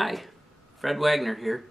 Hi, Fred Wagner here.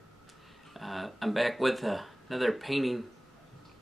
Uh, I'm back with uh, another painting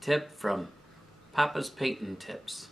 tip from Papa's Painting Tips.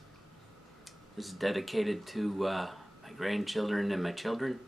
This is dedicated to uh, my grandchildren and my children.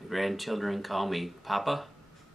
My grandchildren call me Papa,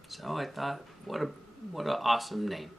so I thought, what a what an awesome name.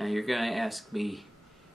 Now you're going to ask me,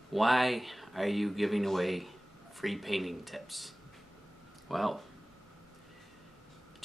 why are you giving away free painting tips? Well,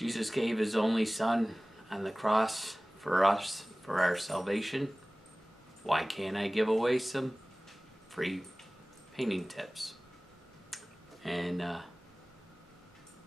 Jesus gave his only son on the cross for us, for our salvation. Why can't I give away some free painting tips? And uh,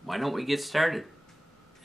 why don't we get started?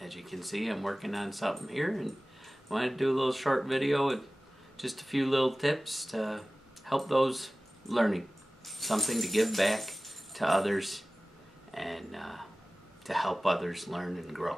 As you can see, I'm working on something here and I want to do a little short video with just a few little tips to help those learning. Something to give back to others and uh, to help others learn and grow.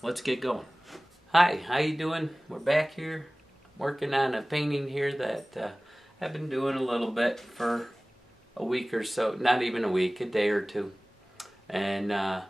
Let's get going. Hi, how you doing? We're back here working on a painting here that uh, I've been doing a little bit for a week or so, not even a week, a day or two. And uh,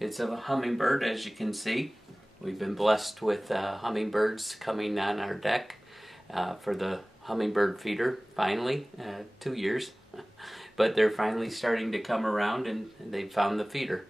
it's of a hummingbird as you can see. We've been blessed with uh, hummingbirds coming on our deck uh, for the hummingbird feeder finally, uh, two years. but they're finally starting to come around and, and they found the feeder.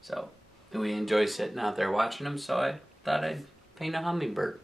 So we enjoy sitting out there watching them, so I thought I'd paint a hummingbird.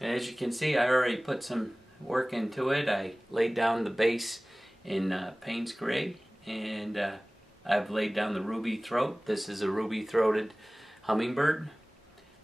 And as you can see, I already put some work into it. I laid down the base in uh, Payne's Gray, and uh, I've laid down the ruby throat. This is a ruby throated hummingbird.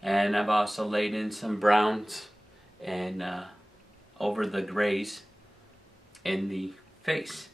And I've also laid in some browns and uh, over the grays in the face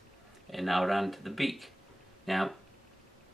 and out onto the beak. Now,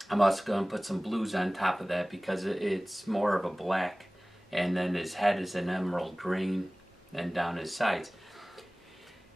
I'm also going to put some blues on top of that because it's more of a black and then his head is an emerald green and down his sides.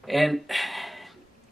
And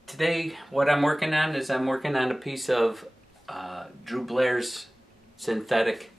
today what I'm working on is I'm working on a piece of uh, Drew Blair's synthetic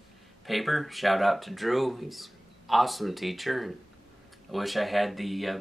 paper. Shout out to Drew. He's awesome teacher. And I wish I had the uh,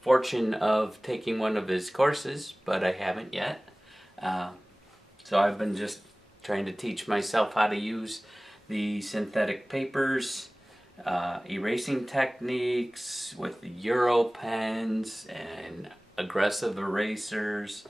fortune of taking one of his courses, but I haven't yet. Uh, so I've been just trying to teach myself how to use the synthetic papers, uh, erasing techniques with the Euro pens and aggressive erasers,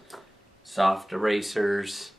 soft erasers,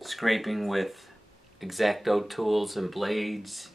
scraping with X-Acto tools and blades,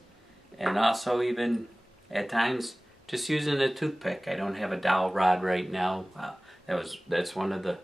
and also even at times just using a toothpick. I don't have a dowel rod right now. Uh, that was that's one of the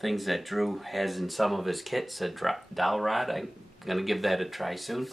things that Drew has in some of his kits, a dowel rod. I'm gonna give that a try soon.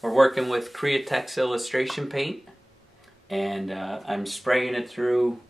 We're working with Createx illustration paint, and uh, I'm spraying it through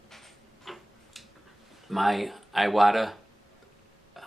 my Iwata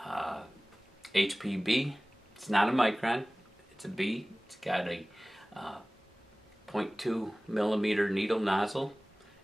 uh, HPB it's not a micron, it's a B. It's got a uh, 0.2 millimeter needle nozzle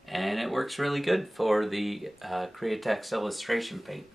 and it works really good for the uh, Createx illustration paint.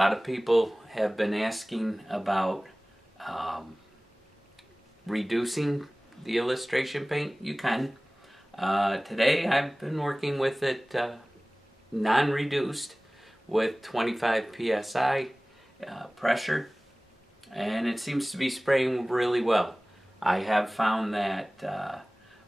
A lot of people have been asking about um, reducing the illustration paint. You can. Uh, today I've been working with it uh, non-reduced with 25 psi uh, pressure and it seems to be spraying really well. I have found that uh,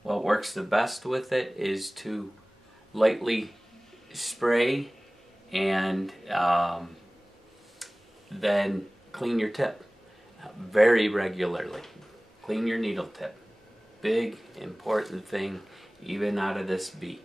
what works the best with it is to lightly spray and um, then clean your tip very regularly. Clean your needle tip. Big important thing even out of this bee.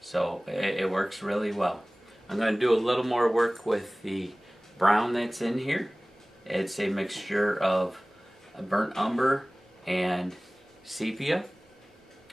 So it, it works really well. I'm going to do a little more work with the brown that's in here it's a mixture of burnt umber and sepia.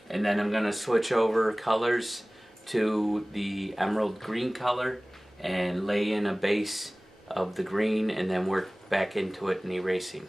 And then I'm going to switch over colors to the emerald green color and lay in a base of the green and then work back into it in erasing.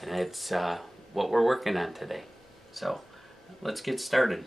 And it's uh, what we're working on today. So let's get started.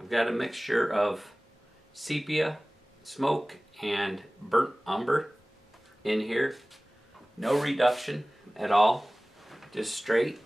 I've got a mixture of sepia smoke and burnt umber in here. No reduction at all, just straight.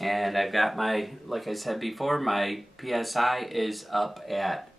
And I've got my, like I said before, my PSI is up at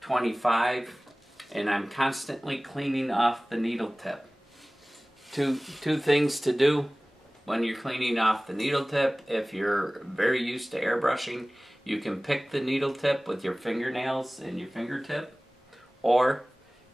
25 and I'm constantly cleaning off the needle tip. two two things to do when you're cleaning off the needle tip. If you're very used to airbrushing, you can pick the needle tip with your fingernails and your fingertip, or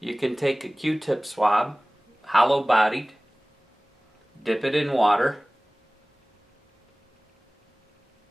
you can take a Q-tip swab, hollow bodied, dip it in water,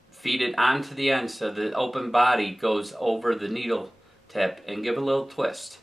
feed it onto the end so the open body goes over the needle tip and give a little twist.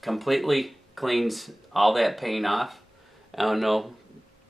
Completely cleans all that paint off. I don't know,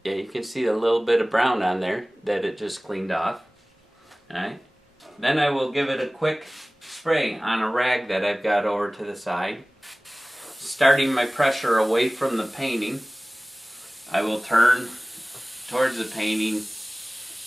yeah, you can see a little bit of brown on there that it just cleaned off. Alright, then I will give it a quick spray on a rag that I've got over to the side. Starting my pressure away from the painting, I will turn towards the painting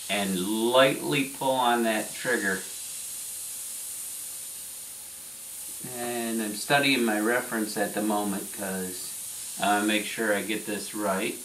and lightly pull on that trigger. And I'm studying my reference at the moment because I to make sure I get this right.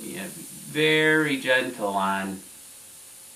Yeah, very gentle on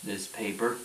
this paper.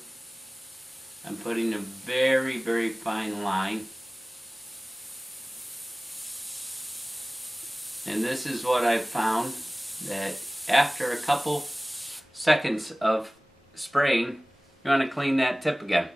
I'm putting a very, very fine line. And this is what I've found that after a couple seconds of spraying, you want to clean that tip again.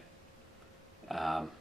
Um,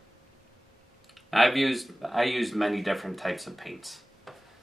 I've used, I use many different types of paints.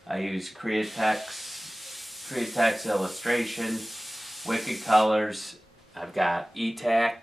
I use Createx, Createx Illustration, Wicked Colors, I've got ETAC,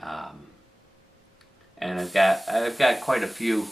um, and I've got, I've got quite a few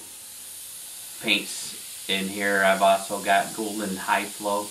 paints in here. I've also got Golden High Flow,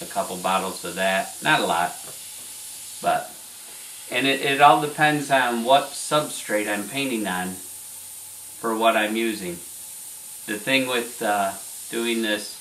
a couple bottles of that. Not a lot, but and it, it all depends on what substrate I'm painting on for what I'm using. The thing with uh, doing this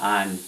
on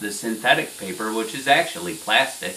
the synthetic paper, which is actually plastic,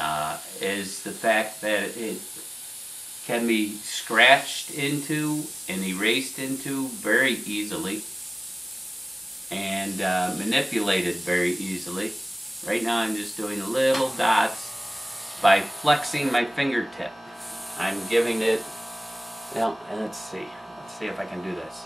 uh, is the fact that it can be scratched into and erased into very easily and uh, manipulated very easily. Right now I'm just doing little dots by flexing my fingertip. I'm giving it, well, let's see. Let's see if I can do this.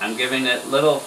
I'm giving it little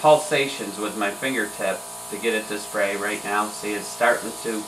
pulsations with my fingertip to get it to spray right now. See, it's starting to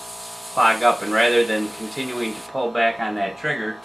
clog up, and rather than continuing to pull back on that trigger,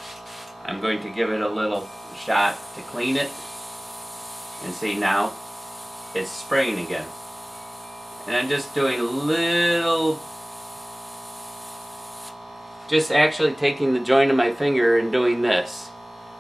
I'm going to give it a little shot to clean it. And see now, it's spraying again. And I'm just doing a little, just actually taking the joint of my finger and doing this.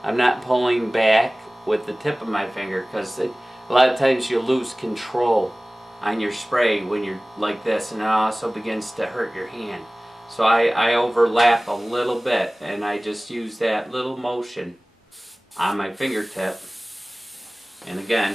I'm not pulling back with the tip of my finger because a lot of times you lose control on your spray when you're like this and it also begins to hurt your hand. So I, I overlap a little bit and I just use that little motion on my fingertip and again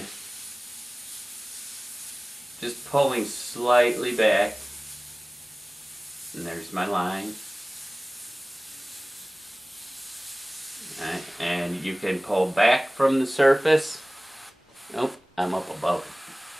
just pulling slightly back. And there's my line. Right, and you can pull back from the surface. Nope, I'm up above.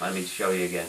Let me show you again.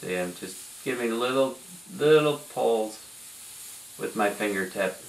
See, I'm just giving little, little pulls with my fingertip.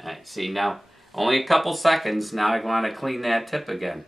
Alright, see now, only a couple seconds, now I want to clean that tip again.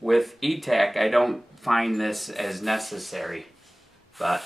With ETAC, I don't find this as necessary, but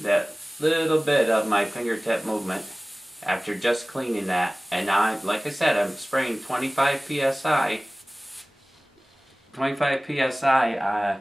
that little bit of my fingertip movement after just cleaning that, and now, I, like I said, I'm spraying 25 psi, 25 psi, uh,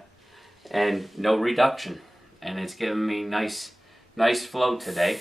and no reduction, and it's giving me nice, nice flow today.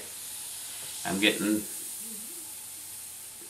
I'm getting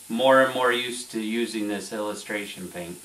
more and more used to using this illustration paint.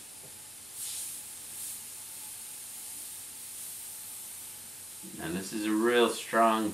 And this is a real strong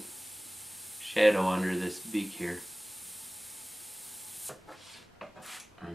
shadow under this beak here.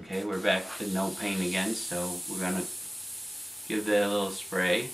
Okay, we're back to no paint again, so we're going to give that a little spray.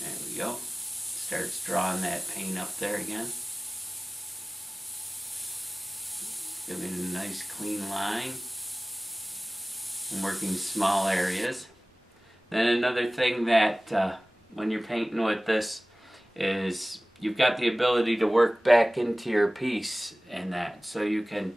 There we go. Starts drawing that paint up there again. Giving a nice clean line. I'm working small areas. Then another thing that uh, when you're painting with this is you've got the ability to work back into your piece and that so you can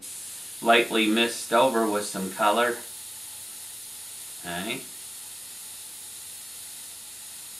lightly mist over with some color. Alright.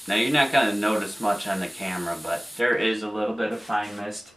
Now you're not going to notice much on the camera, but there is a little bit of fine mist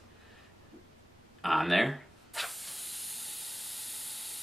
on there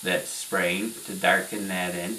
that's spraying to darken that in.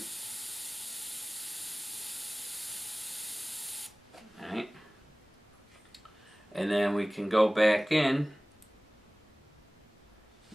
Alright. And then we can go back in.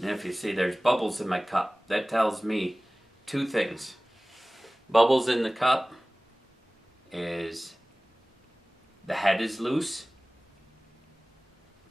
And if you see there's bubbles in my cup, that tells me two things. Bubbles in the cup is the head is loose,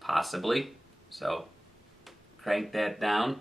possibly. So crank that down.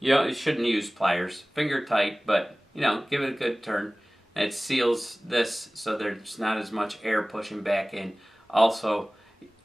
You know, you shouldn't use pliers, finger tight, but you know, give it a good turn. It seals this so there's not as much air pushing back in. Also,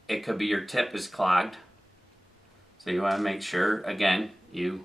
it could be your tip is clogged. So you want to make sure, again, you,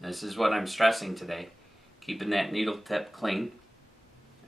this is what I'm stressing today, keeping that needle tip clean.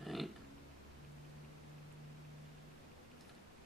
Right.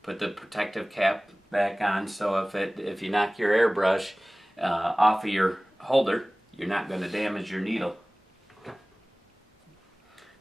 put the protective cap back on so if it if you knock your airbrush uh, off of your holder you're not going to damage your needle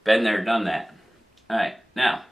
been there done that alright now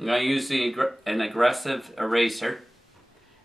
I'm going to use the, an aggressive eraser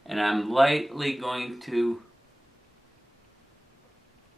and I'm lightly going to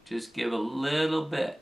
just give a little bit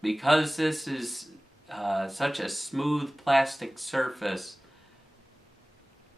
because this is uh, such a smooth plastic surface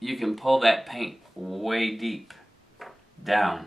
you can pull that paint way deep down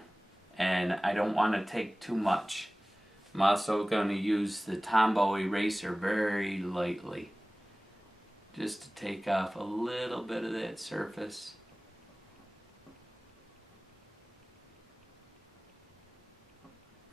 and I don't want to take too much. I'm also going to use the Tombow eraser very lightly just to take off a little bit of that surface.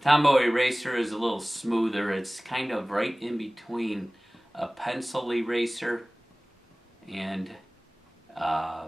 Tombow eraser is a little smoother. It's kind of right in between a pencil eraser and uh,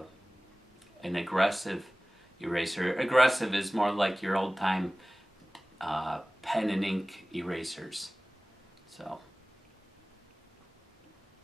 an aggressive eraser. Aggressive is more like your old time uh, pen and ink erasers. So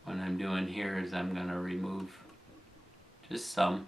what I'm doing here is I'm going to remove just some.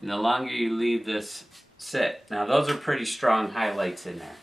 And the longer you leave this sit, now those are pretty strong highlights in there.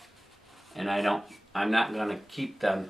And I don't, I'm not going to keep them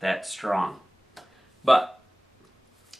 that strong. But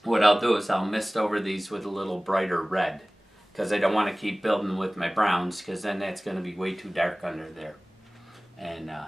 what I'll do is I'll mist over these with a little brighter red because I don't want to keep building with my browns because then that's going to be way too dark under there. And uh,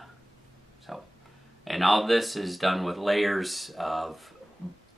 and all this is done with layers of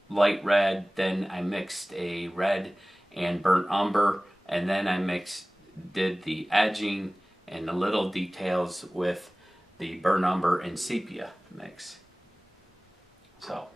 light red, then I mixed a red and burnt umber, and then I mixed, did the edging and the little details with the burnt umber and sepia mix. So.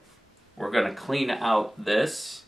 We're going to clean out this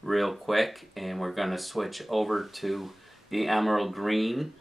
real quick and we're going to switch over to the emerald green.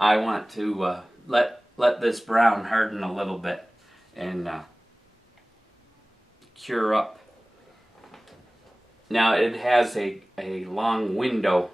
I want to uh, let, let this brown harden a little bit and uh, cure up. Now it has a, a long window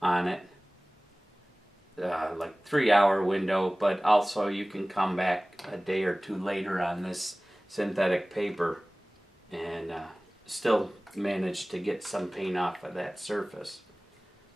on it, uh, like three hour window, but also you can come back a day or two later on this synthetic paper and uh, still manage to get some paint off of that surface.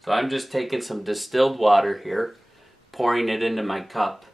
So I'm just taking some distilled water here, pouring it into my cup,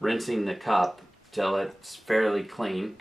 rinsing the cup till it's fairly clean.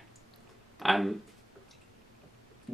I'm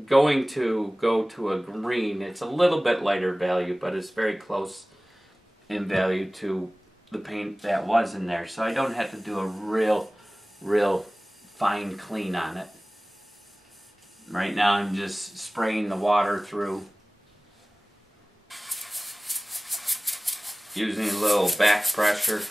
going to go to a green. It's a little bit lighter value, but it's very close in value to the paint that was in there. So I don't have to do a real, real fine clean on it. Right now I'm just spraying the water through. Using a little back pressure.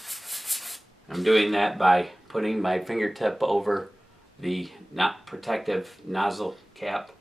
I'm doing that by putting my fingertip over the not protective nozzle cap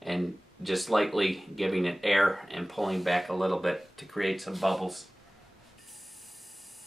and just lightly giving it air and pulling back a little bit to create some bubbles.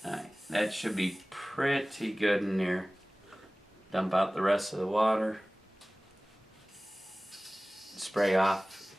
Alright, that should be pretty good in there. Dump out the rest of the water spray off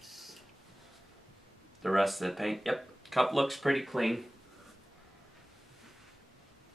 the rest of the paint. Yep, cup looks pretty clean.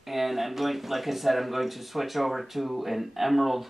And I'm going, like I said, I'm going to switch over to an emerald,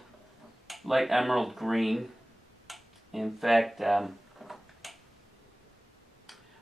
light emerald green. In fact, um,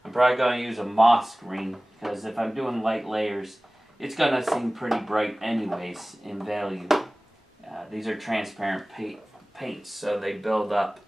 I'm probably going to use a moss green because if I'm doing light layers, it's gonna seem pretty bright anyways in value. Uh, these are transparent paint, paints, so they build up.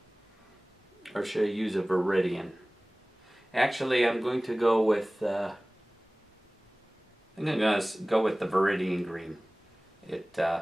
Or should I use a Viridian? Actually, I'm going to go with. Uh, I'm gonna go with the Viridian green. It uh,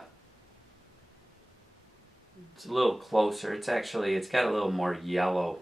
it's a little closer. It's actually it's got a little more yellow.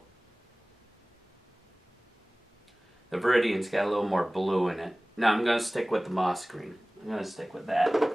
The Viridian's got a little more blue in it. Now I'm gonna stick with the moss green. I'm gonna stick with that.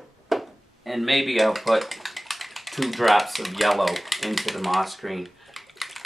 And maybe I'll put two drops of yellow into the moss green.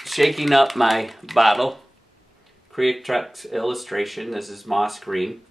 Shaking up my bottle. Createx illustration. This is moss green.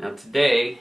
Now today,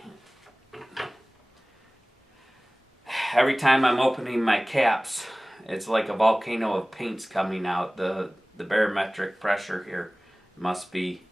every time I'm opening my caps, it's like a volcano of paints coming out. The, the barometric pressure here must be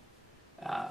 uh,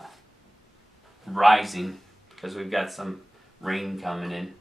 rising because we've got some rain coming in.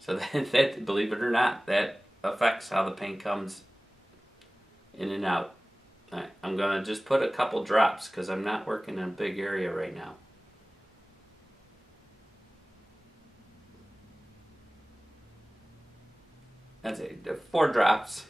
So that, that, believe it or not, that affects how the paint comes in and out. Right, I'm going to just put a couple drops because I'm not working in a big area right now. That's it, four drops.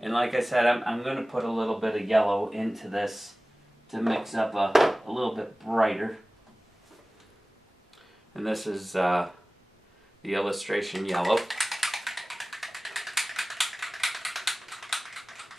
And like I said, I'm, I'm going to put a little bit of yellow into this to mix up a, a little bit brighter. And this is uh, the illustration yellow.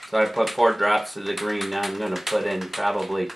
So I put four drops of the green. Now I'm going to put in probably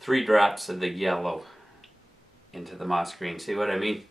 three drops of the yellow into the moss green. See what I mean?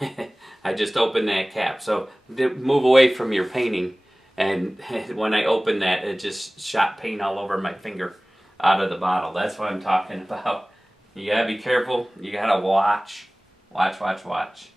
I just opened that cap. So move away from your painting. And when I opened that, it just shot paint all over my finger out of the bottle. That's what I'm talking about. You gotta be careful. You gotta watch. Watch, watch, watch.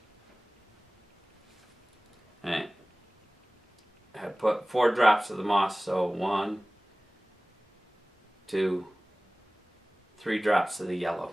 Alright. I put four drops of the moss, so one, two, three drops of the yellow.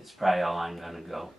It's probably all I'm gonna go.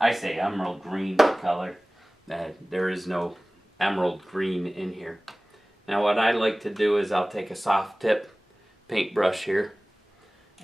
I say emerald green color. Uh, there is no emerald green in here. Now what I like to do is I'll take a soft tip paintbrush here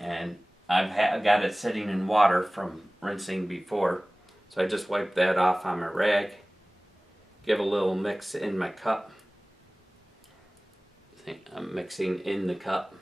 and I've got it sitting in water from rinsing before. So I just wipe that off on my rag. Give a little mix in my cup. I'm mixing in the cup.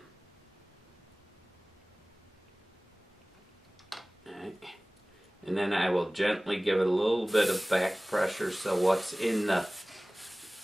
And then I will gently give it a little bit of back pressure so what's in the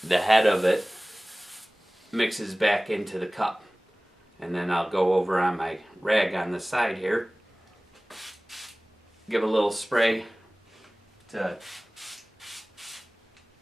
the head of it mixes back into the cup. And then I'll go over on my rag on the side here give a little spray to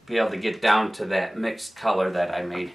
be able to get down to that mixed color that I made.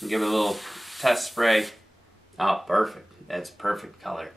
And give it a little test spray. Oh perfect. That's perfect color.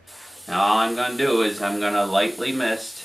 Now all I'm going to do is I'm going to lightly mist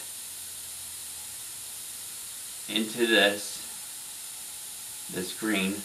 into this, this green.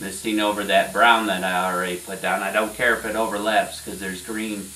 Misting over that brown that I already put down. I don't care if it overlaps because there's green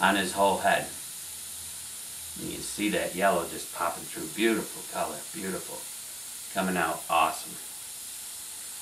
on his whole head. And you see that yellow just popping through. Beautiful color, beautiful. Coming out awesome.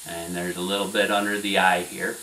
And there's a little bit under the eye here.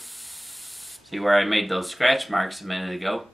See where I made those scratch marks a minute ago?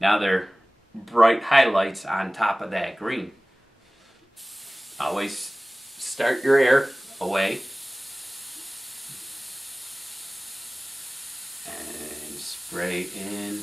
Now they're bright highlights on top of that green. Always start your air away. And spray in.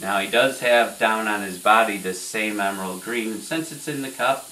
Now he does have down on his body the same emerald green. Since it's in the cup,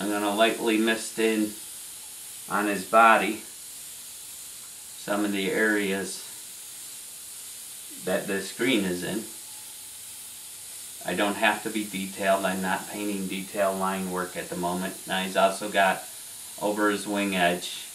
I'm going to lightly mist in on his body some of the areas that the screen is in. I don't have to be detailed. I'm not painting detail line work at the moment. Now he's also got over his wing edge.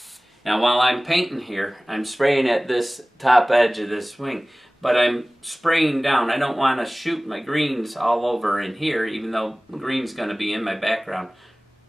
Now while I'm painting here, I'm spraying at this top edge of this wing. But I'm spraying down. I don't want to shoot my greens all over in here, even though green's going to be in my background.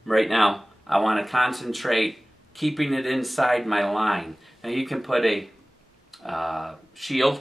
Right now, I want to concentrate keeping it inside my line. Now you can put a uh, shield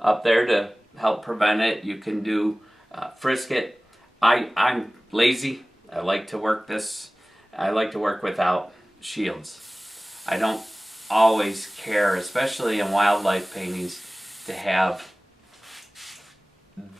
up there to help prevent it. You can do uh, frisket. I, I'm lazy. I like to work this. I like to work without shields. I don't always care, especially in wildlife paintings, to have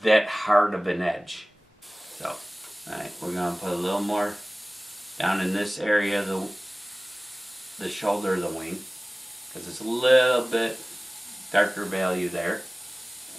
that hard of an edge. So, alright, we're going to put a little more down in this area the, the shoulder of the wing because it's a little bit darker value there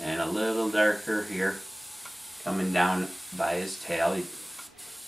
and a little darker here coming down by his tail. You,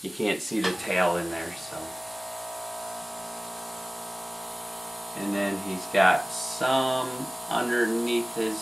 you can't see the tail in there so and then he's got some underneath his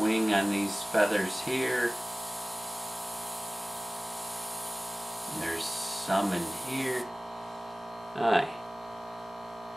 wing on these feathers here. There's some in here. Aye.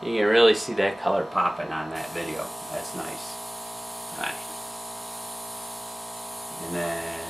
You can really see that color popping on that video. That's nice. Aye. And then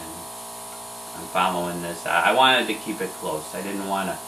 I'm following this. I wanted to keep it close. I didn't want to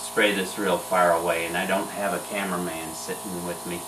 spray this real far away and I don't have a cameraman sitting with me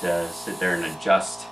to sit there and adjust.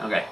Okay.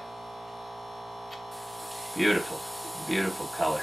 Beautiful, beautiful color.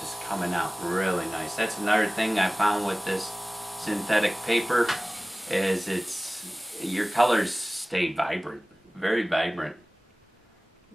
Just coming out really nice. That's another thing I found with this synthetic paper is it's your colors vibrant, very vibrant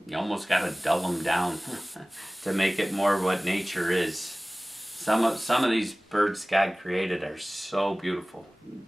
you almost got to dull them down to make it more what nature is. Some of some of these birds God created are so beautiful,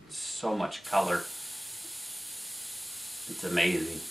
so much color. It's amazing.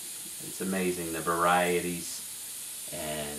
It's amazing the varieties and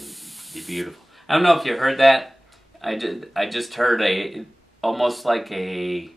the beautiful. I don't know if you heard that. I did. I just heard a almost like a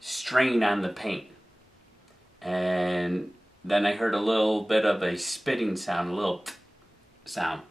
strain on the paint, and then I heard a little bit of a spitting sound, a little sound.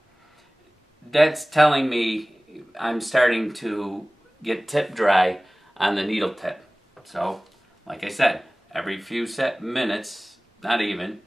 That's telling me I'm starting to get tip dry on the needle tip. So, like I said, every few set minutes, not even,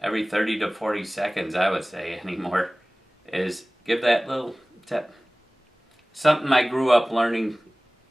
every 30 to 40 seconds I would say anymore, is give that little tip. Something I grew up learning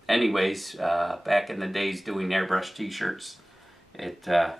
anyways, uh, back in the days doing airbrush t-shirts. It, uh,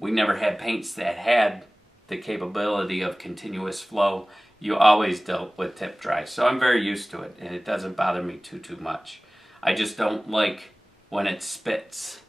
we never had paints that had the capability of continuous flow. You always dealt with tip dry. So I'm very used to it and it doesn't bother me too, too much. I just don't like when it spits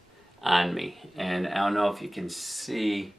on me. And I don't know if you can see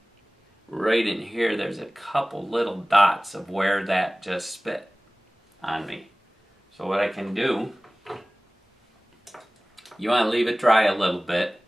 right in here, there's a couple little dots of where that just spit on me. So what I can do, you want to leave it dry a little bit.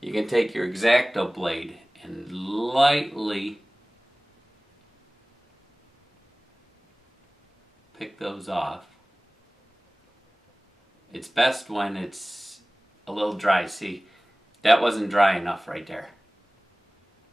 You can take your X-Acto blade and lightly pick those off. It's best when it's a little dry. See, that wasn't dry enough right there.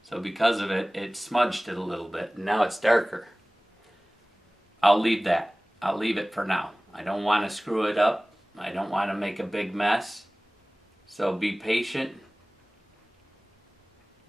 So because of it, it smudged it a little bit. And now it's darker. I'll leave that. I'll leave it for now. I don't want to screw it up. I don't want to make a big mess. So be patient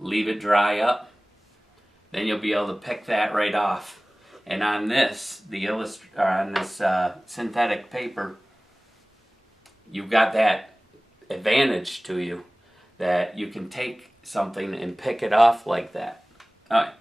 leave it dry up, then you'll be able to pick that right off. And on this, the or on this uh, synthetic paper, you've got that advantage to you that you can take something and pick it off like that. All right,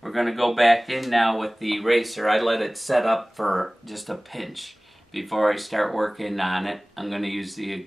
we're going to go back in now with the eraser. I let it set up for just a pinch before I start working on it. I'm going to use the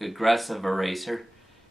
aggressive eraser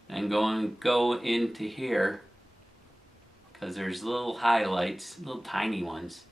and going to go into here because there's little highlights, little tiny ones.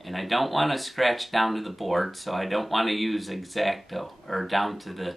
And I don't want to scratch down to the board, so I don't want to use X-Acto, or down to the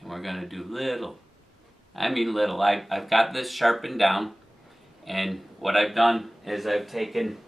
And we're going to do little, I mean little, I, I've got this sharpened down, and what I've done is I've taken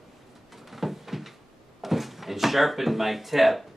and sharpen my tip.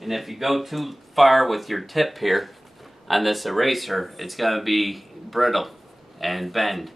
And if you go too far with your tip here on this eraser, it's going to be brittle and bend.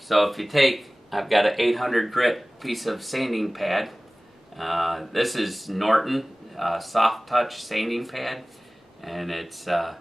So if you take, I've got an 800 grit piece of sanding pad. Uh, this is Norton uh, Soft Touch sanding pad and it's uh,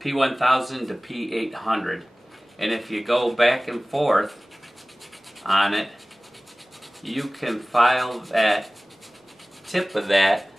P1000 to P800 and if you go back and forth on it you can file that tip of that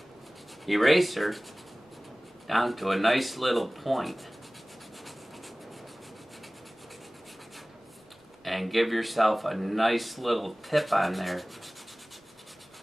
eraser down to a nice little. And give yourself a nice little tip on there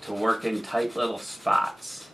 to work in tight little spots.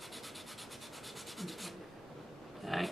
Right.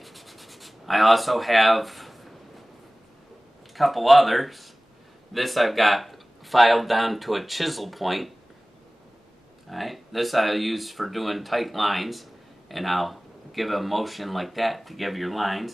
I also have a couple others. This I've got filed down to a chisel point. Alright, this I'll use for doing tight lines and I'll give a motion like that to give your lines.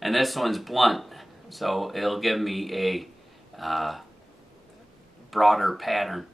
And this one's blunt, so it'll give me a uh, broader pattern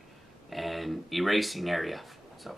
and erasing area. So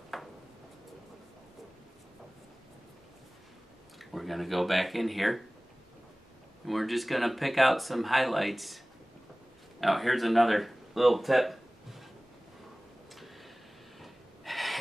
we're going to go back in here and we're just going to pick out some highlights. Now here's another little tip.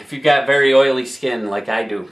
If you've got very oily skin like I do,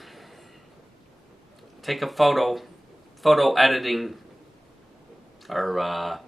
take a photo, photo editing or uh,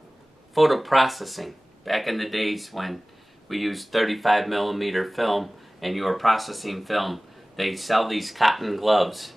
photo processing. Back in the days when we used 35 millimeter film and you were processing film they sell these cotton gloves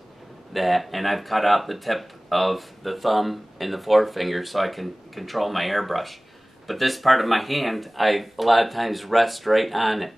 that and I've cut out the tip of the thumb and the forefinger so I can control my airbrush. But this part of my hand I a lot of times rest right on it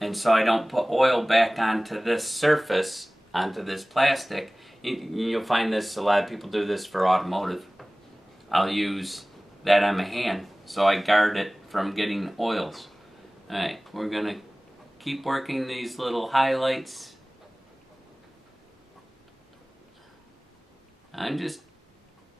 and so I don't put oil back onto this surface onto this plastic you'll find this a lot of people do this for automotive I'll use that on my hand so I guard it from getting oils. Alright, we're going to keep working these little highlights. I'm just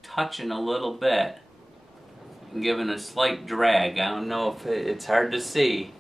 touching a little bit and giving a slight drag. I don't know if it, it's hard to see,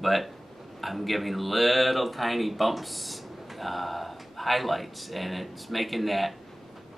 but I'm giving little tiny bumps, uh, highlights, and it's making that,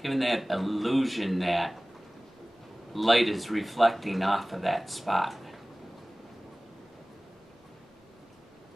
giving that illusion that light is reflecting off of that spot.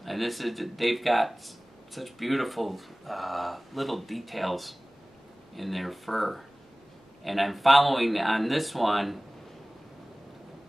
And this is, they've got such beautiful uh, little details in their fur. And I'm following on this one,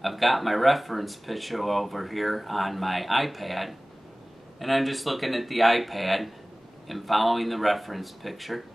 I've got my reference picture over here on my iPad. And I'm just looking at the iPad and following the reference picture.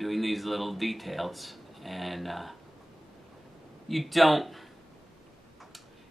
doing these little details and uh, you don't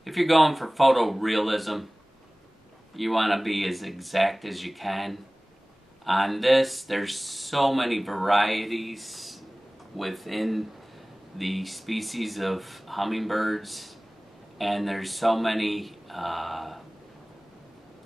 if you're going for photorealism you want to be as exact as you can on this there's so many varieties within the species of hummingbirds and there's so many uh,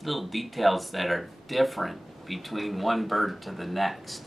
little details that are different between one bird to the next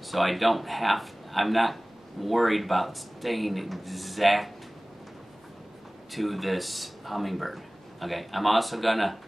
so I don't have, I'm not worried about staying exact to this hummingbird. Okay, I'm also gonna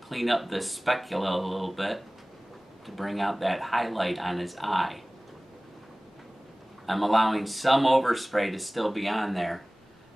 clean up this specula a little bit to bring out that highlight on his eye. I'm allowing some overspray to still be on there,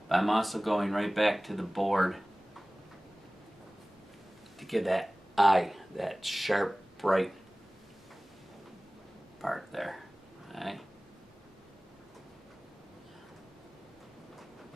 but I'm also going right back to the board to give that eye that sharp, bright part there. Right?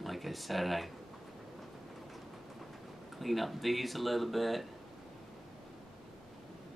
Like I said, I clean up these a little bit.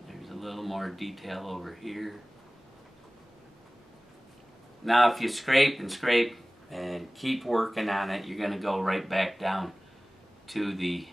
There's a little more detail over here. Now if you scrape and scrape and keep working on it, you're going to go right back down to the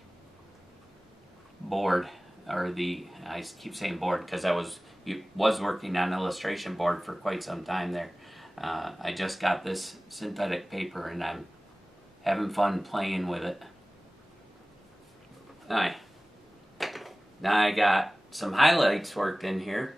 board or the I keep saying board because I was was working on an illustration board for quite some time there. Uh, I just got this synthetic paper and I'm having fun playing with it. Alright, now I got some highlights worked in here.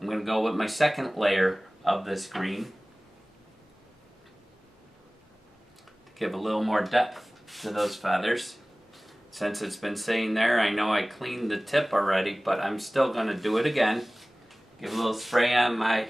I'm going to go with my second layer of this green to give a little more depth to those feathers. Since it's been sitting there, I know I cleaned the tip already, but I'm still going to do it again. Give a little spray on my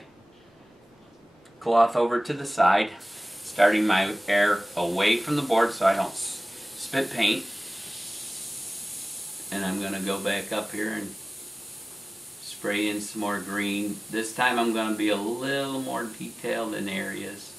cloth over to the side, starting my air away from the board so I don't spit paint. And I'm going to go back up here and spray in some more green. This time I'm going to be a little more detailed in areas.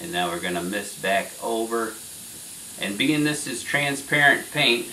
And now we're going to mist back over And being this is transparent paint,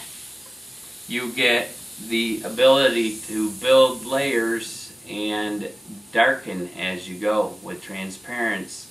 you get the ability to build layers and darken as you go. With transparents,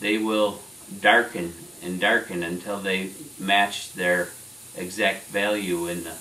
they will darken and darken until they match their exact value in the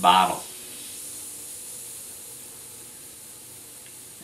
bottle.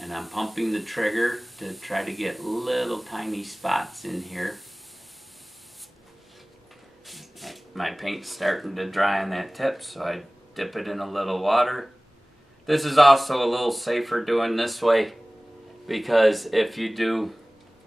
And I'm pumping the trigger to try to get little tiny spots in here. My paint's starting to dry on that tip, so I dip it in a little water. This is also a little safer doing this way because if you do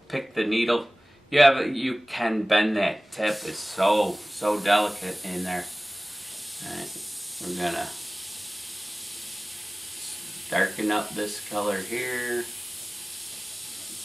pick the needle, you have you can bend that tip. It's so so delicate in there. All right, we're gonna darken up this color here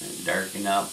and darken up.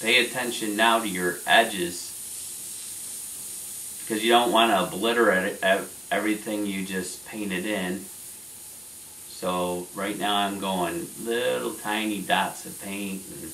Pay attention now to your edges because you don't want to obliterate everything you just painted in. So right now I'm going little tiny dots of paint and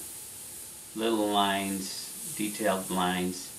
little lines, detailed lines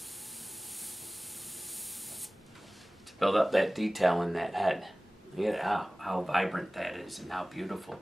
to build up that detail in that head. Look at how, how vibrant that is and how beautiful.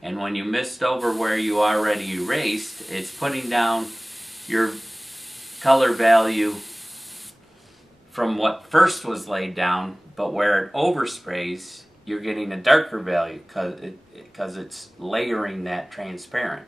And when you mist over where you already erased, it's putting down your color value from what first was laid down, but where it oversprays, you're getting a darker value because it, it's layering that transparent.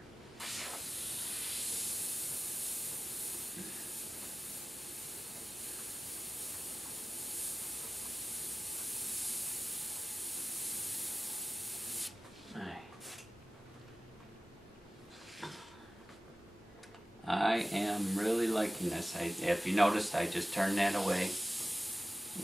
I am really liking this. I, if you noticed, I just turned that away.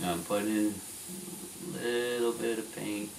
I'm putting in a little bit of paint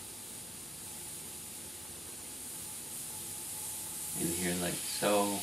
in here like so.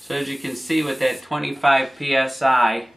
So as you can see with that 25 psi,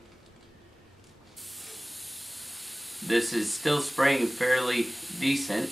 this is still spraying fairly decent.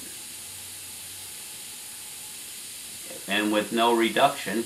And with no reduction.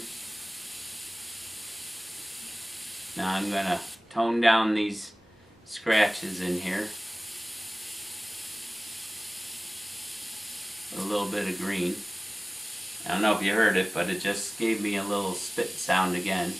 Now I'm going to tone down these scratches in here. A little bit of green. I don't know if you heard it, but it just gave me a little spit sound again.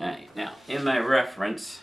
Alright, now in my reference,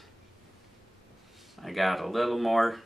I got a little more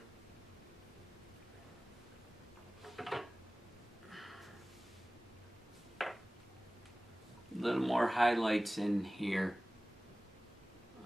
little more highlights in here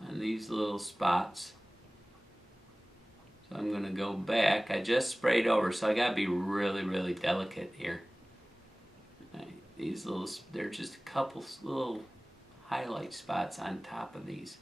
on these little spots. So I'm going to go back. I just sprayed over, so I got to be really, really delicate here. These little, they're just a couple little highlight spots on top of these.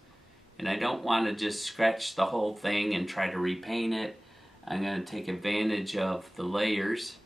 And I don't want to just scratch the whole thing and try to repaint it. I'm going to take advantage of the layers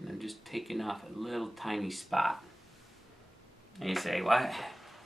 And I'm just taking off a little tiny spot. And you say, why,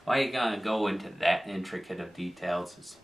why are you going to go into that intricate of details? It's,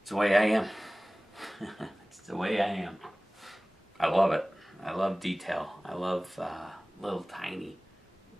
it's the way I am. it's the way I am. I love it. I love detail. I love uh, little tiny,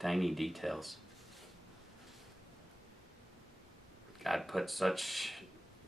tiny details. God put such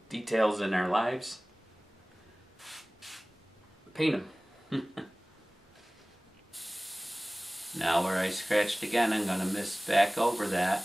details in our lives. Paint them. Now where I scratched again, I'm going to mist back over that.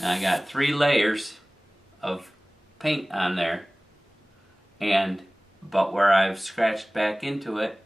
Now I got three layers of paint on there. And, but where I've scratched back into it,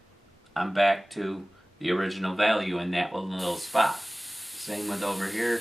I'm back to the original value in that one little spot. Same with over here.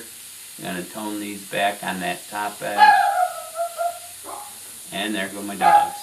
I'm going to tone these back on that top edge. And there go my dogs.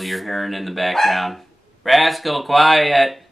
Rascal you're hearing in the background. Rascal, quiet!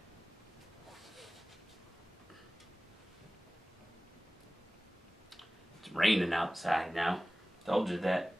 It's raining outside now. Told you that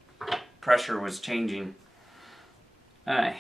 pressure was changing. Alright.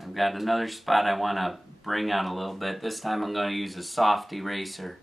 I've got another spot I want to bring out a little bit. This time I'm going to use a soft eraser.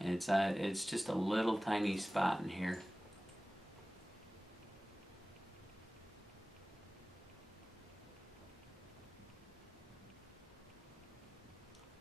And it's, uh, it's just a little tiny spot in here.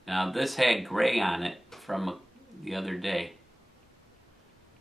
Now this had gray on it from the other day.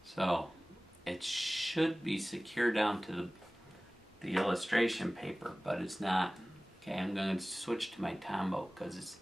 So it should be secure down to the, the illustration paper, but it's not. Okay, I'm going to switch to my Tombow because it's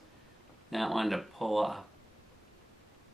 not wanting to pull off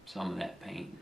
some of that paint.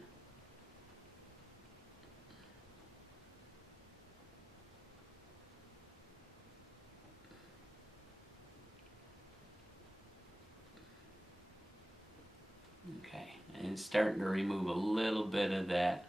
Okay, and starting to remove a little bit of that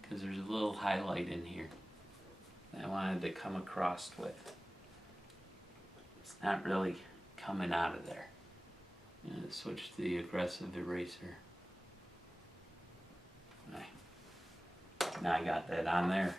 because there's a little highlight in here that I wanted to come across with. It's not really coming out of there. And switch to the aggressive eraser. Now I got that on there.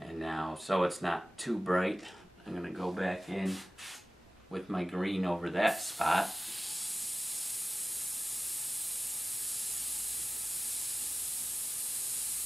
And now, so it's not too bright, I'm going to go back in with my green over that spot.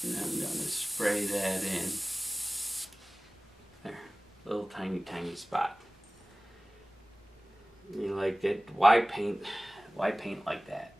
And I'm going to spray that in. There, little tiny, tiny spot. You like it? Why paint? Why paint like that?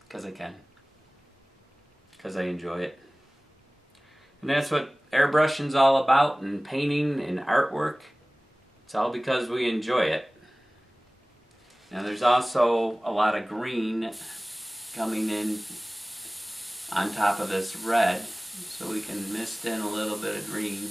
Because I can. Because I enjoy it. And that's what airbrushing's all about, and painting and artwork. It's all because we enjoy it. Now there's also a lot of green coming in on top of this red, so we can mist in a little bit of green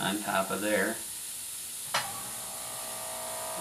on top of there.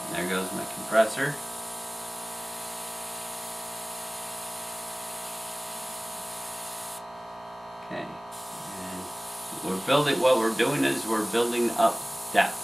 And there goes my compressor. Okay, and we're building, what we're doing is we're building up depth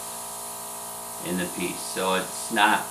in the piece. So it's not,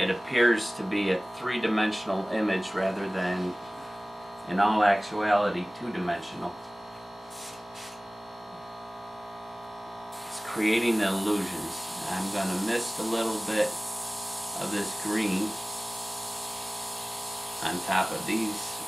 it appears to be a three-dimensional image rather than, in all actuality, two-dimensional. It's creating the illusions. I'm going to mist a little bit of this green on top of these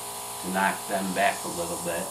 to knock them back a little bit.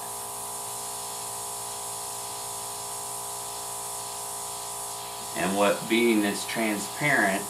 And what being it's transparent,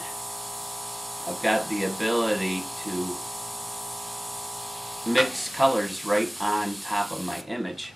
I've got the ability to mix colors right on top of my image.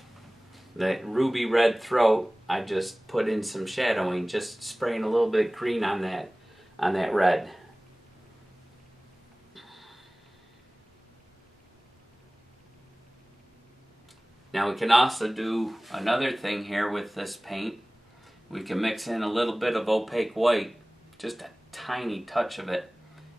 That ruby red throat, I just put in some shadowing, just spraying a little bit green on that on that red. Now we can also do another thing here with this paint. We can mix in a little bit of opaque white, just a tiny touch of it,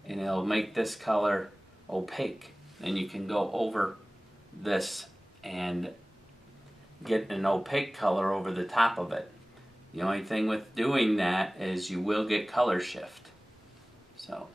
and it'll make this color opaque. And you can go over this and get an opaque color over the top of it. The only thing with doing that is you will get color shift. So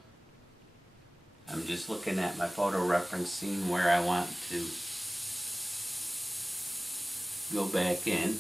I'm just looking at my photo reference seeing where I want to go back in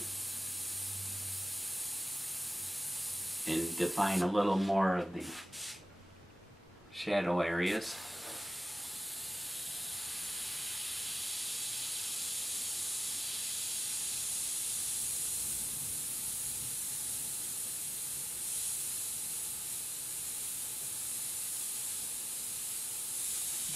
and define a little more of the shadow areas.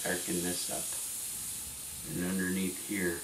darken this up. And underneath here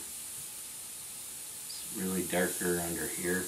it's really darker under here.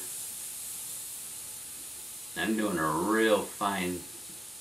I'm doing a real fine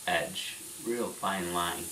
edge real fine line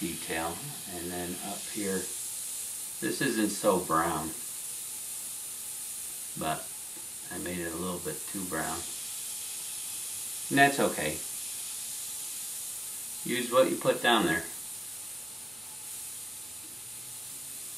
detail. And then up here this isn't so brown but I made it a little bit too brown. And that's okay. Use what you put down there.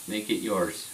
Make it yours.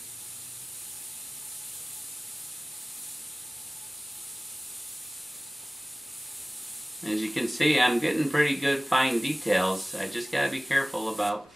As you can see, I'm getting pretty good fine details. I just got to be careful about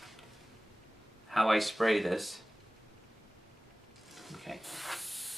how I spray this. Okay,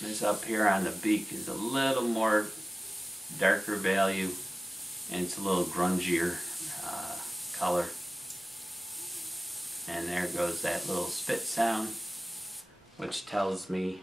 this up here on the beak is a little more darker value and it's a little grungier uh, color. And there goes that little spit sound, which tells me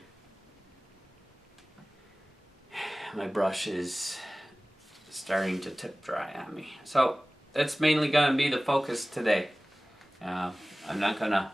my brush is starting to tip dry on me. So that's mainly going to be the focus today. Uh, I'm not going to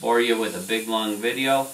bore you with a big long video.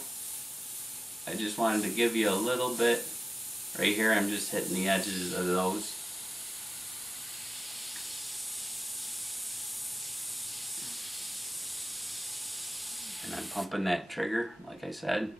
I just wanted to give you a little bit. Right here I'm just hitting the edges of those. And I'm pumping that trigger, like I said,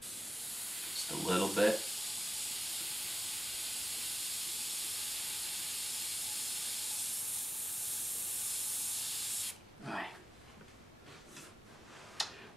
just a little bit.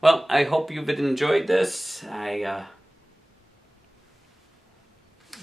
Well, I hope you've enjoyed this. I uh,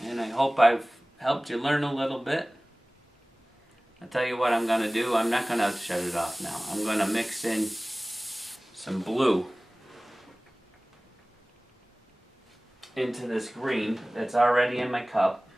and I hope I've helped you learn a little bit. I'll tell you what I'm going to do. I'm not going to shut it off now. I'm going to mix in some blue into this green that's already in my cup.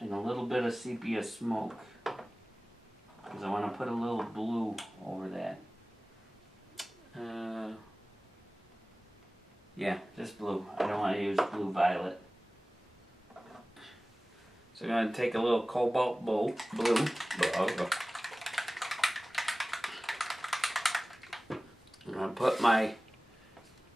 And a little bit of sepia smoke. Because I want to put a little blue over that. Uh, yeah, just blue. I don't want to use blue violet. So I'm going to take a little cobalt blue. blue. I'm going to put my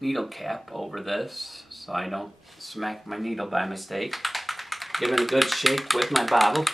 needle cap over this so I don't smack my needle by mistake. Give it a good shake with my bottle.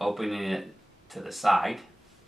opening it to the side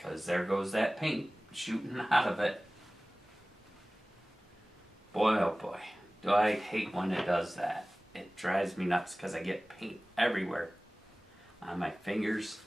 because there goes that paint shooting out of it. Boy, oh boy, do I hate when it does that. It drives me nuts because I get paint everywhere on my fingers.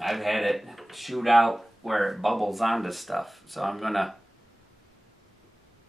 I've had it shoot out where it bubbles onto stuff. So I'm going to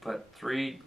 put three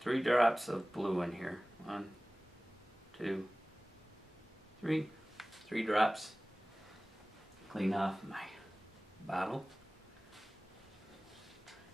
three drops of blue in here. One, two, three, three drops. Clean off my bottle.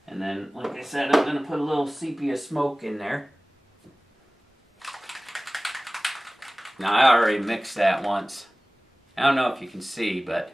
And then, like I said, I'm going to put a little sepia smoke in there. Now, I already mixed that once. I don't know if you can see, but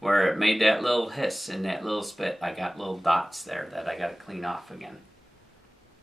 where it made that little hiss and that little spit, I got little dots there that I got to clean off again.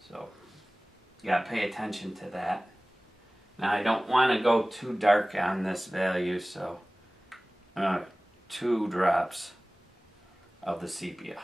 So, you got to pay attention to that. Now I don't want to go too dark on this value, so uh, two drops of the sepia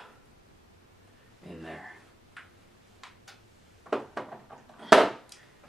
in there.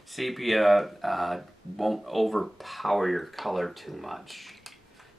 Sepia uh, won't overpower your color too much.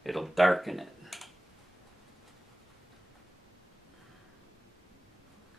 It'll darken it.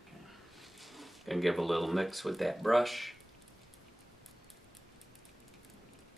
Okay. Gonna give a little mix with that brush.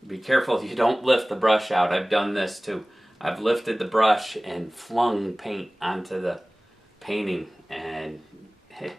Be careful you don't lift the brush out. I've done this too. I've lifted the brush and flung paint onto the painting and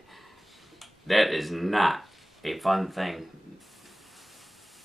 that is not a fun thing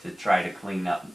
to try to clean up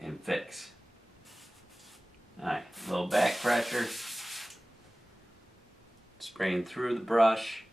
and fix. Alright, a little back pressure. Spraying through the brush.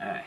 Alright.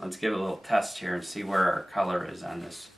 Let's give a little test here and see where our color is on this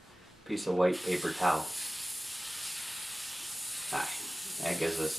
piece of white paper towel. Ah, that gives us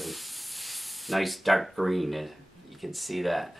a nice dark green. You can see that.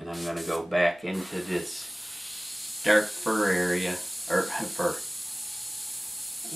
And I'm going to go back into this dark fur area, or fur.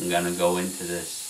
I'm going to go into this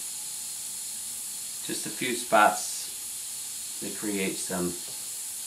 just a few spots to create some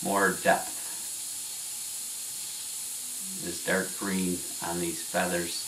more depth this dark green on these feathers,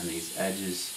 on these edges.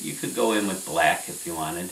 You could go in with black if you wanted,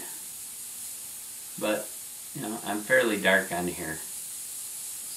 but you know I'm fairly dark on here,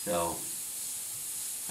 so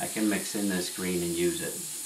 I can mix in this green and use it.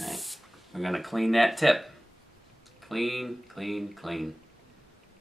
Right. We're going to clean that tip. Clean, clean, clean.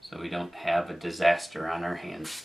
so we don't have a disaster on our hands.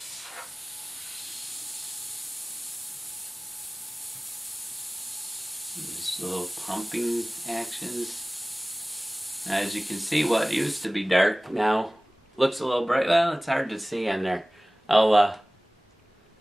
These little pumping actions. Now, as you can see, what used to be dark now looks a little bright. Well, it's hard to see on there. I'll uh,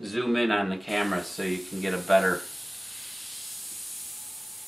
zoom in on the camera so you can get a better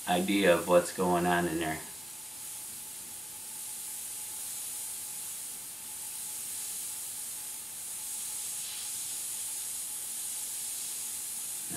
idea of what's going on in there.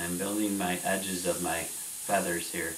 I'm building my edges of my feathers here.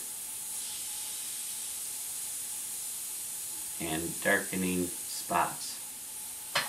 And darkening spots. Okay,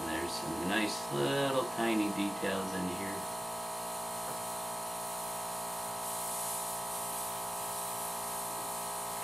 and there's some nice little tiny details in here.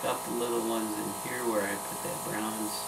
Couple little ones in here where I put that bronze.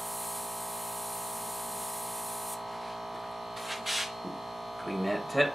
Clean that tip.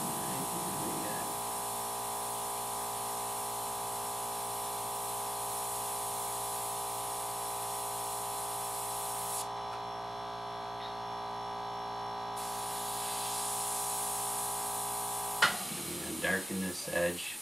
Alright, what do we got? And darken this edge.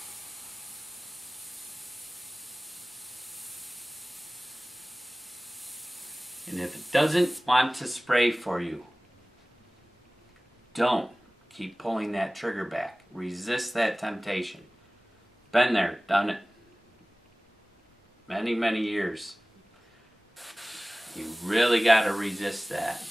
And if it doesn't want to spray for you, don't keep pulling that trigger back. Resist that temptation. Been there, done it. Many, many years. You really got to resist that.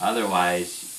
Otherwise,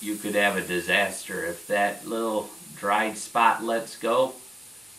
you could have a disaster if that little dried spot lets go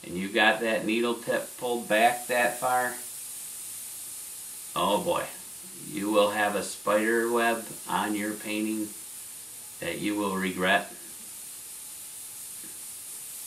and you got that needle tip pulled back that far. Oh boy, you will have a spider web on your painting that you will regret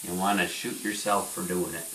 and want to shoot yourself for doing it.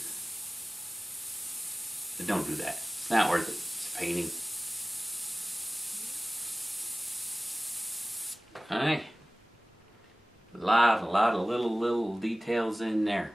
But don't do that. It's not worth it. It's a painting. Alright. Lot, a lot of little, little details in there.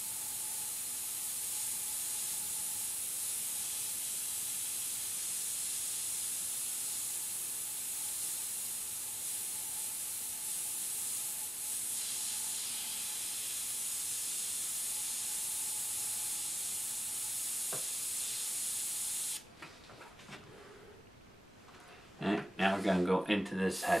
Okay. Alright, now we're gonna go into this head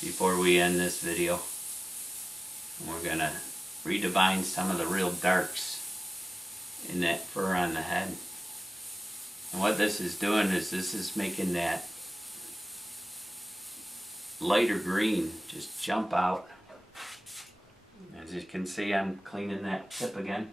before we end this video. We're gonna redefine some of the real darks in that fur on the head. And what this is doing is this is making that lighter green just jump out. As you can see, I'm cleaning that tip again.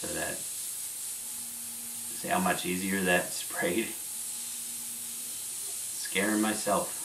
So that See how much easier that sprayed? Scaring myself.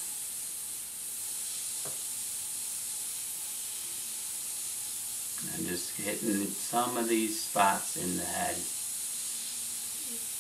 I'm just hitting some of these spots in the head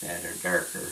that are darker.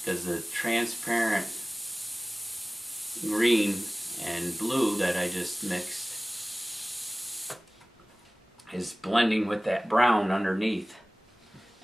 Because the transparent green and blue that I just mixed is blending with that brown underneath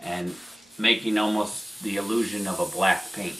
and making almost the illusion of a black paint.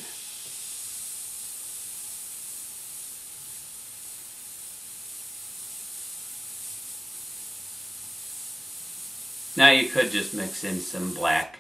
Now you could just mix in some black,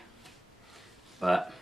but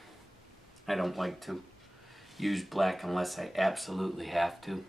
I don't like to use black unless I absolutely have to.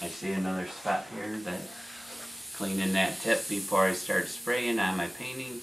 I see another spot here that cleaning that tip before I start spraying on my painting.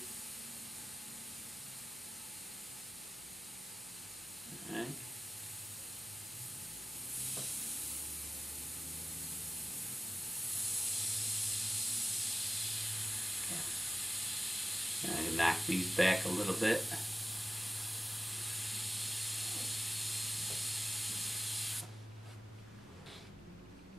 little bit.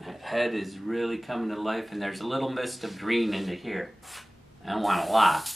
That head is really coming to life and there's a little mist of green into here. I don't want a lot.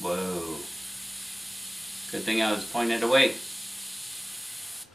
Whoa. Good thing I was pointed away.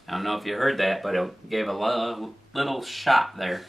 I don't know if you heard that, but it gave a little shot there.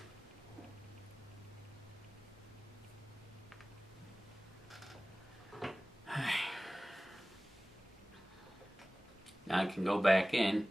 Now I can go back in.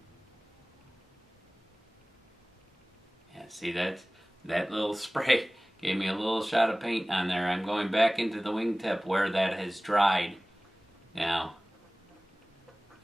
Yeah, see that that little spray gave me a little shot of paint on there. I'm going back into the wingtip where that has dried now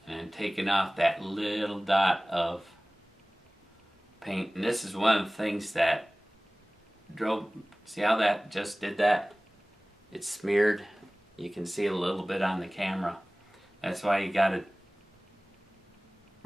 and taking off that little dot of paint. And this is one of the things that drove, see how that just did that? It smeared. You can see a little bit on the camera. That's why you gotta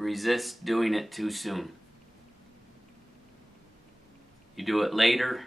resist doing it too soon. You do it later,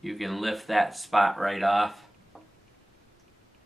you can lift that spot right off.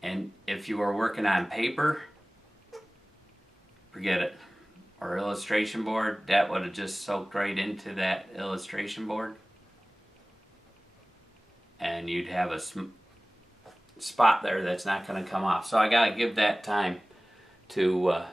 And if you are working on paper, forget it. Or illustration board, that would have just soaked right into that illustration board. And you'd have a spot there that's not going to come off. So I got to give that time to uh,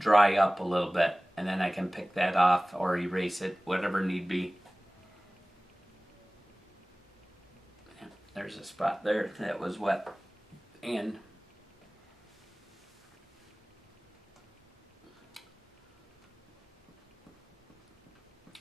dry up a little bit and then I can pick that off or erase it, whatever need be. There's a spot there that was wet and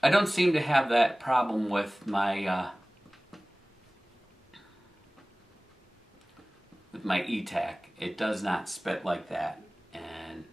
I don't seem to have that problem with my uh, with my ETAC. It does not spit like that and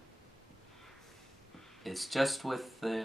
it's just with the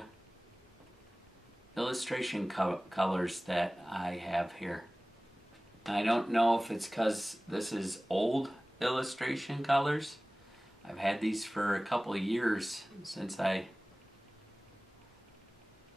illustration co colors that I have here. I don't know if it's because this is old illustration colors. I've had these for a couple of years since I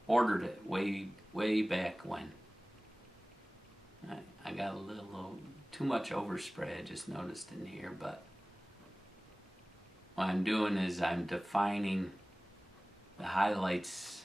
ordered it way way back when. I, I got a little too much overspray I just noticed in here but what I'm doing is I'm defining the highlights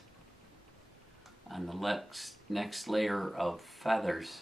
on the next, next layer of feathers.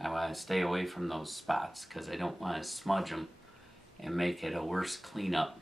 I want to stay away from those spots because I don't want to smudge them and make it a worse cleanup.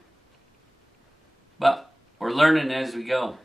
But we're learning as we go.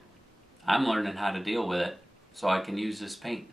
I'm learning how to deal with it so I can use this paint.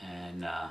And uh,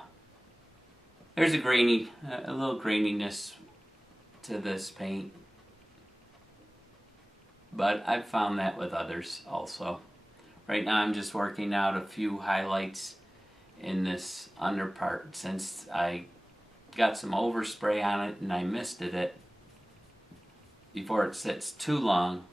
there's a grainy, uh, a little graininess to this paint. But I've found that with others also. Right now I'm just working out a few highlights in this under part since I got some overspray on it and I misted it before it sits too long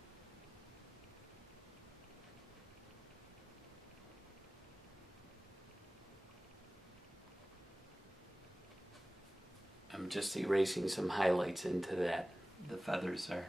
I'm just erasing some highlights into that. The feathers are.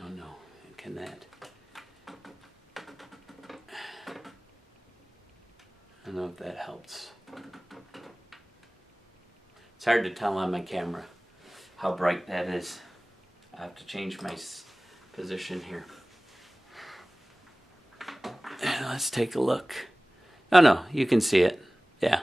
Oh no, can that? I don't know if that helps. It's hard to tell on my camera how bright that is. I have to change my position here. Let's take a look. Oh no, you can see it. Yeah.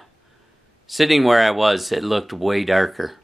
Sitting where I was, it looked way darker.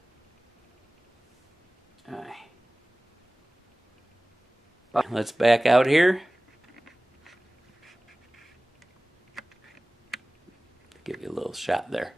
Let's back out here. Give you a little shot there.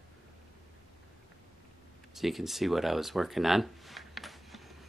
So you can see what I was working on.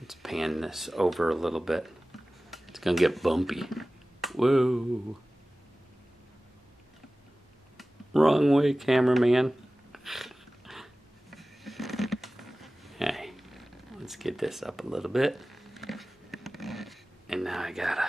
Let's pan this over a little bit. It's gonna get bumpy. Whoa. Wrong way, cameraman. Let's get this up a little bit. And now I gotta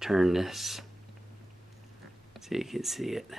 turn this so you can see it.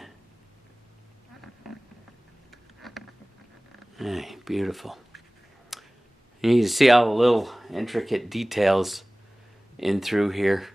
Hey, beautiful. You can see all the little intricate details in through here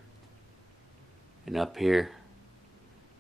and up here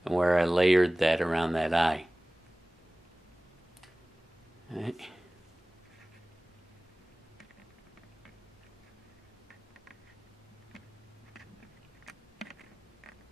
and where I layered that around that eye. All right.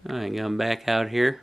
Alright, going back out here.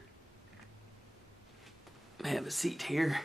Have a seat here.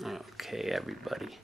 Okay, everybody.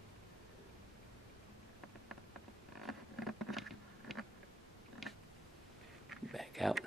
Back out.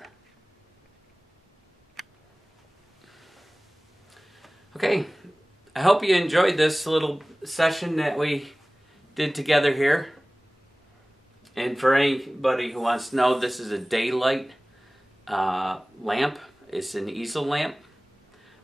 Okay, I hope you enjoyed this little session that we did together here. And for anybody who wants to know, this is a daylight uh, lamp. It's an easel lamp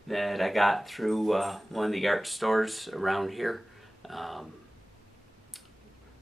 that I got through uh, one of the art stores around here. Um,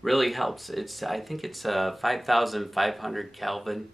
really helps. It's I think it's a 5,500 Kelvin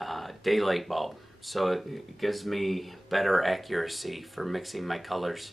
uh, daylight bulb, so it gives me better accuracy for mixing my colors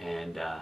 and uh,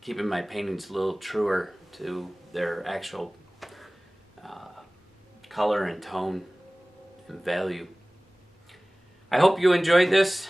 keeping my paintings a little truer to their actual uh, color and tone and value. I hope you enjoyed this.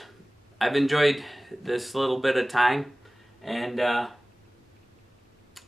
I've enjoyed this little bit of time. And uh,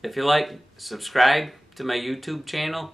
if you like subscribe to my YouTube channel.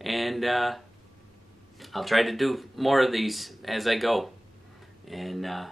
And uh, I'll try to do more of these as I go. And uh,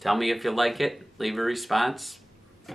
tell me if you like it. Leave a response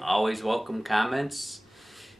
always welcome comments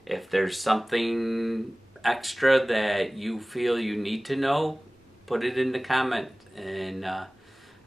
if there's something extra that you feel you need to know put it in the comment and uh,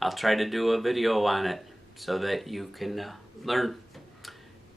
I'll try to do a video on it so that you can uh, learn.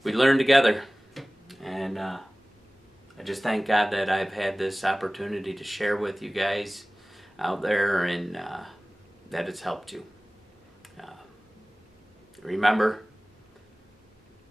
We learn together. And uh, I just thank God that I've had this opportunity to share with you guys out there and uh, that it's helped you. Uh, remember,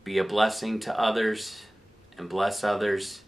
be a blessing to others and bless others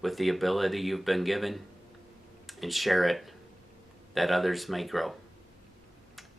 with the ability you've been given and share it that others may grow.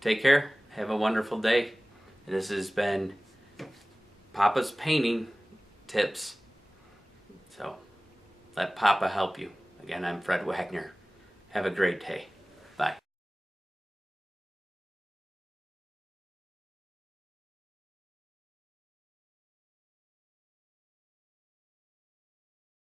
Take care. Have a wonderful day. This has been Papa's painting tips. So let Papa help you. Again, I'm Fred Wagner. Have a great day.